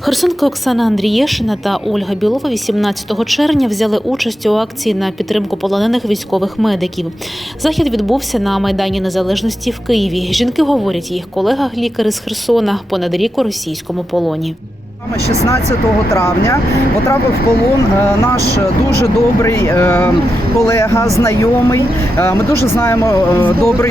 Херсонка Оксана Андрієшина та Ольга Білова 18 червня взяли участь у акції на підтримку полонених військових медиків. Захід відбувся на Майдані Незалежності в Києві. Жінки говорять, їх колега лікари з Херсона понад рік у російському полоні. Саме 16 травня потрапив в полон е, наш дуже добрий е, колега, знайомий. Е, Ми дуже знаємо добре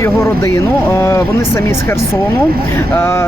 його родину. Вони самі з Херсону.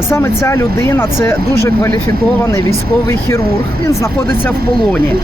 Саме ця людина це дуже кваліфікований військовий хірург. Він знаходиться в полоні.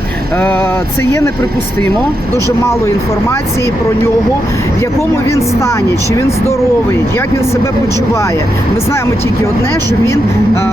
Це є неприпустимо. Дуже мало інформації про нього, в якому він стані, чи він здоровий, як він себе почуває. Ми знаємо тільки одне, що він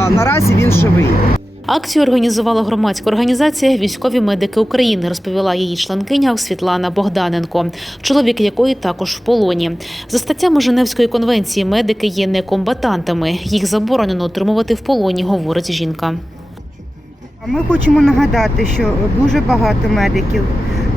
наразі він живий. Акцію організувала громадська організація Військові медики України, розповіла її членкиня Світлана Богданенко, чоловік якої також в полоні. За статтями Женевської конвенції медики є некомбатантами. Їх заборонено отримувати в полоні, говорить жінка. А Ми хочемо нагадати, що дуже багато медиків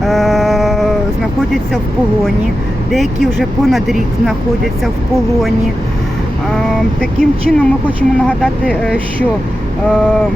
е- знаходяться в полоні, деякі вже понад рік знаходяться в полоні. Е- таким чином ми хочемо нагадати, е, що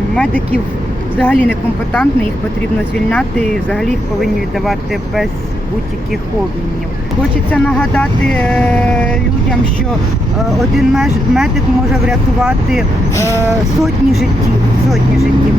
медиків взагалі некомпетентні, їх потрібно звільняти і взагалі їх повинні віддавати без будь-яких обмінів. Хочеться нагадати е, людям, що е, один медик може врятувати е, сотні життів, сотні життів,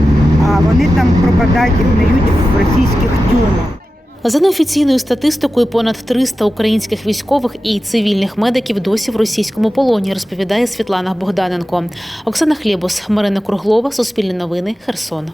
а вони там пропадають і гниють в російських тюрмах. За неофіційною статистикою, понад 300 українських військових і цивільних медиків досі в російському полоні, розповідає Світлана Богданенко. Оксана Хлібус, Марина Круглова, Суспільне новини, Херсон.